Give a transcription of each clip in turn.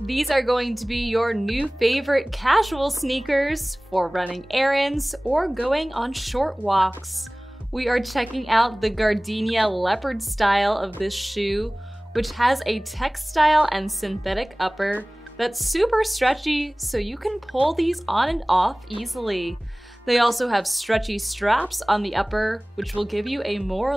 These are going to be your new favorite casual sneakers for running errands or going on short walks. We are checking out the Gardenia leopard style of this shoe, which has a textile and synthetic upper that's super stretchy so you can pull these on and off easily. They also have stretchy straps on the upper, which will give you a more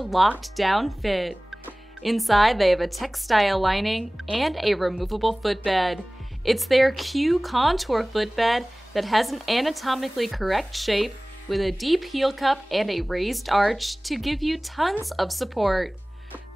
locked down fit. Inside, they have a textile lining and a removable footbed. It's their Q contour footbed that has an anatomically correct shape with a deep heel cup and a raised arch to give you tons of support.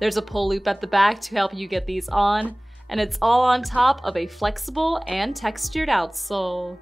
There's a pull loop at the back to help you get these on, and it's all on top of a flexible and textured outsole.